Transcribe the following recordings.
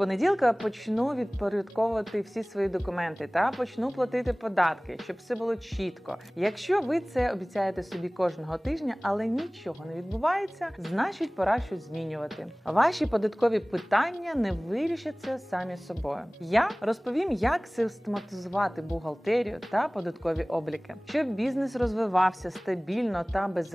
понеділка почну відпорядковувати всі свої документи та почну платити податки, щоб все було чітко. Якщо ви це обіцяєте собі кожного тижня, але нічого не відбувається, значить пора щось змінювати. Ваші податкові питання не вирішаться самі собою. Я розповім, як систематизувати бухгалтерію та податкові обліки, щоб бізнес розвивався стабільно та без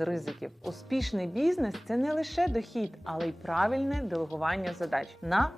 ризиків. Успішний бізнес це не лише дохід, але й правильне делегування задач на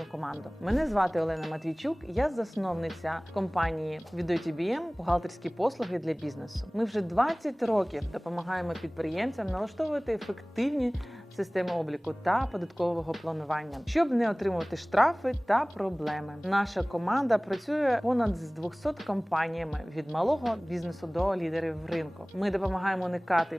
професійну команду. Мене звати Олена Матвійчук, я засновниця компанії VidoTBM бухгалтерські послуги для бізнесу. Ми вже 20 років допомагаємо підприємцям налаштовувати ефективні системи обліку та податкового планування, щоб не отримувати штрафи та проблеми. Наша команда працює понад з 200 компаніями від малого бізнесу до лідерів ринку. Ми допомагаємо уникати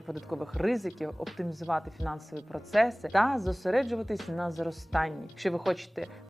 податкових ризиків, оптимізувати фінансові процеси та зосереджуватись на зростанні. Якщо ви хочете